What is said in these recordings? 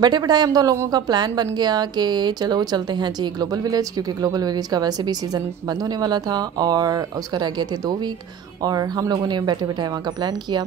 बैठे बैठाए हम दो लोगों का प्लान बन गया कि चलो चलते हैं जी ग्लोबल विलेज क्योंकि ग्लोबल विलेज का वैसे भी सीज़न बंद होने वाला था और उसका रह गए थे दो वीक और हम लोगों ने बैठे बैठाए वहाँ का प्लान किया।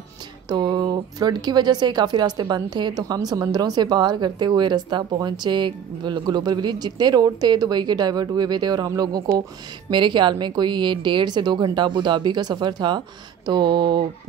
तो फ्लड की वजह से काफ़ी रास्ते बंद थे तो हम समंदरों से पार करते हुए रास्ता पहुँचे ग्लोबल विलेज। जितने रोड थे, दुबई के डाइवर्ट हुए हुए थे, और हम लोगों को, मेरे ख्याल में कोई ये डेढ़ से दो घंटा अबू धाबी का सफ़र था तो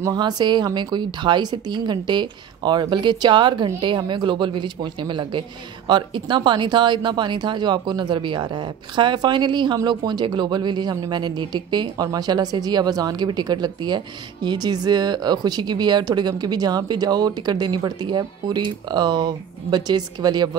वहाँ से हमें कोई ढाई से तीन घंटे और बल्कि चार घंटे हमें ग्लोबल विलेज पहुँचने में लग गए। और इतना पानी था, इतना पानी था जो आपको नज़र भी आ रहा है। फाइनली हम लोग पहुँचे ग्लोबल विलेज, हमने मैंने ली टिकटें और माशाल्लाह से जी अब अजान की भी टिकट लगती है। ये चीज़ खुशी की भी है थोड़ी गम की भी जहाँ पे जाओ टिकट देनी पड़ती है पूरी बच्चे इसके वाली अब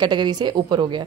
कैटेगरी से ऊपर हो गया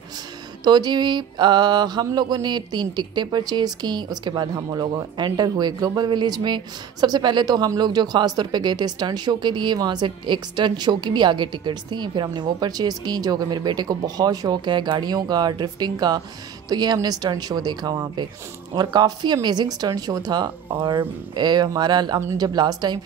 तो जी आ, हम लोगों ने तीन टिकटें परचेज़ की उसके बाद हम लोग एंटर हुए ग्लोबल विलेज में। सबसे पहले तो हम लोग जो ख़ास तौर पे गए थे स्टंट शो के लिए वहाँ से एक स्टंट शो की भी आगे टिकट्स थी फिर हमने वो परचेज़ की जो कि मेरे बेटे को बहुत शौक़ है गाड़ियों का ड्रिफ्टिंग का तो ये हमने स्टंट शो देखा वहाँ पे। और काफ़ी अमेजिंग स्टंट शो था और ए, हमारा हम जब लास्ट टाइम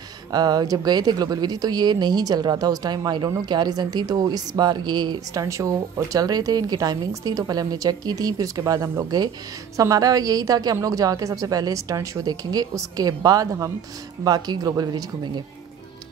जब गए थे ग्लोबल विली तो ये नहीं चल रहा था उस टाइम आई डोंट नो क्या रीज़न थी तो इस बार ये स्टंट शो चल रहे थे इनकी टाइमिंग्स थी तो पहले हमने चेक की थी फिर उसके बाद हम लोग गए। तो हमारा यही था कि हम लोग जाके सबसे पहले स्टंट शो देखेंगे उसके बाद हम बाकी ग्लोबल विलेज घूमेंगे।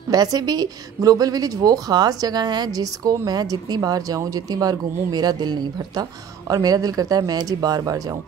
वैसे भी ग्लोबल विलेज वो ख़ास जगह है जिसको मैं जितनी बार जाऊँ जितनी बार घूमूँ मेरा दिल नहीं भरता। और मेरा दिल करता है मैं जी बार बार जाऊँ।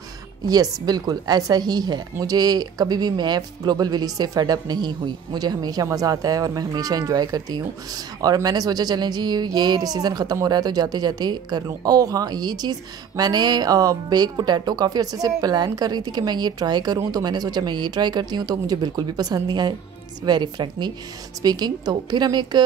यस yes, बिल्कुल ऐसा ही है। मुझे कभी भी मैं ग्लोबल विलेज से फेडअप नहीं हुई। मुझे हमेशा मज़ा आता है और मैं हमेशा इंजॉय करती हूँ। और मैंने सोचा चलें जी ये सीज़न ख़त्म हो रहा है तो जाते जाते कर लूँ। ओ हाँ ये चीज़ मैंने बेक पोटैटो काफ़ी अर्से से प्लान कर रही थी कि मैं ये ट्राई करूँ। तो मैंने सोचा मैं ये ट्राई करती हूँ तो मुझे बिल्कुल भी पसंद नहीं आए। वेरी फ्रेंकली स्पीकिंग तो फिर हम एक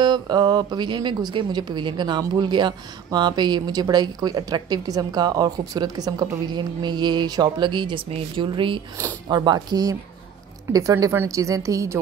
पवेलियन में घुस गए। मुझे पवेलियन का नाम भूल गया। वहाँ पे ये मुझे बड़ा ही कोई अट्रैक्टिव किस्म का और ख़ूबसूरत किस्म का पवेलियन में ये शॉप लगी, जिसमें ज्वेलरी और बाकी डिफरेंट डिफरेंट चीज़ें थी जो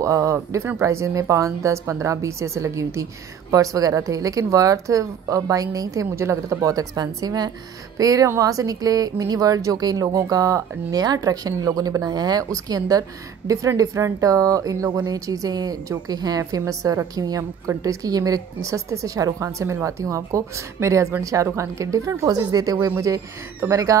डिफरेंट प्राइजेज में पाँच, दस, पंद्रह, बीस ऐसे लगी हुई थी। पर्स वगैरह थे, लेकिन वर्थ बाइंग नहीं थे, मुझे लग रहा था बहुत एक्सपेंसिव है। फिर हम वहाँ से निकले मिनी वर्ल्ड जो कि इन लोगों का नया अट्रैक्शन इन लोगों ने बनाया है, उसके अंदर डिफरेंट डिफरेंट इन लोगों ने चीज़ें जो कि हैं फ़ेमस रखी हुई हैं कंट्रीज़ की। ये मेरे सस्ते से शाहरुख खान से मिलवाती हूँ आपको, मेरे हस्बैंड शाहरुख खान के डिफरेंट पोजेज़ देते हुए मुझे। तो मैंने कहा,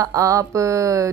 आप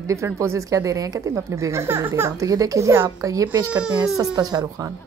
डिफरेंट पोजेज़ क्या दे रहे हैं? कहते, मैं अपनी बेगम के लिए दे रहा हूँ। तो ये देखिए जी, आपका ये पेश करते हैं सस्ता शाहरुख खान।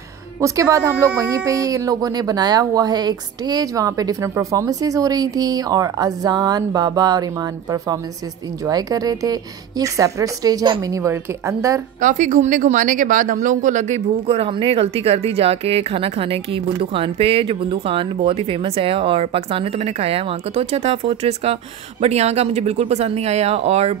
उसके बाद हम लोग वहीं पे ही इन लोगों ने बनाया हुआ है एक स्टेज वहाँ पे डिफरेंट परफॉर्मेंसेज हो रही थी और अजान बाबा और ईमान परफॉर्मेंसेज इंजॉय कर रहे थे। ये सेपरेट स्टेज है मिनी वर्ल्ड के अंदर। काफ़ी घूमने घुमाने के बाद हम लोगों को लग गई भूख और हमने गलती कर दी जाके खाना खाने की बुंदू खान पे, जो बुंदू खान बहुत ही फ़ेमस है और पाकिस्तान में तो मैंने खाया है, वहाँ का तो अच्छा था फोर्ट्रेस का बट यहाँ का मुझे बिल्कुल पसंद नहीं आया और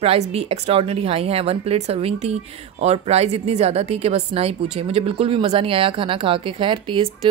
प्राइस भी एक्स्ट्राऑर्डनरी हाई है। वन प्लेट सर्विंग थी और प्राइस इतनी ज़्यादा थी कि बस ना ही पूछे। मुझे बिल्कुल भी मज़ा नहीं आया खाना खा के। खैर टेस्ट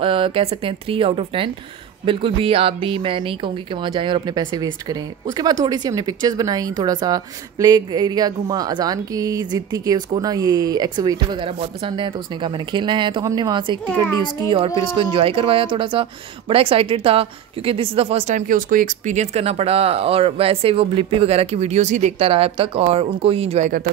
आ, कह सकते हैं थ्री आउट ऑफ़ टेन बिल्कुल भी आप भी मैं नहीं कहूँगी कि वहाँ जाएँ और अपने पैसे वेस्ट करें। उसके बाद थोड़ी सी हमने पिक्चर्स बनाई थोड़ा सा प्ले एरिया घुमा अजान की ज़िद थी कि उसको ना ये एक्सोवेटर वगैरह बहुत पसंद है तो उसने कहा मैंने खेलना है। तो हमने वहाँ से एक टिकट ली उसकी और फिर उसको इन्जॉय करवाया थोड़ा सा। बड़ा एक्साइटेड था क्योंकि this is the first time कि उसको एक्सपीरियंस करना पड़ा और वैसे वो ब्लिपी वगैरह की वीडियोज़ ही देखता रहा अब तक और उनको ही इंजॉय करता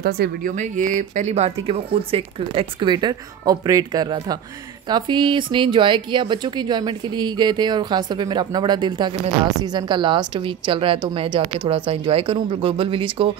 था सिर्फ़ वीडियो में। ये पहली बार थी कि वो खुद से एक्सकवेटर ऑपरेट कर रहा था। काफ़ी इसने इन्जॉय किया बच्चों की इन्जॉयमेंट के लिए ही गए थे और ख़ासतौर पे मेरा अपना बड़ा दिल था कि मैं लास्ट सीज़न का लास्ट वीक चल रहा है तो मैं जाके थोड़ा सा इन्जॉय करूँ। ग्लोबल विलेज को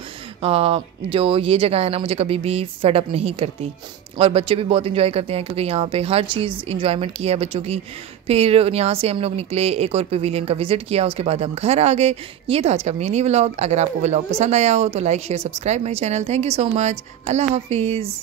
आ, जो ये जगह है ना मुझे कभी भी फेडअप नहीं करती। और बच्चे भी बहुत इन्जॉय करते हैं क्योंकि यहाँ पे हर चीज़ इन्जॉयमेंट की है बच्चों की। फिर यहाँ से हम लोग निकले एक और पवेलियन का विज़िट किया उसके बाद हम घर आ गए। ये था आज का मिनी व्लॉग अगर आपको व्लॉग पसंद आया हो तो like share subscribe my channel thank you so much अल्लाह हाफिज़।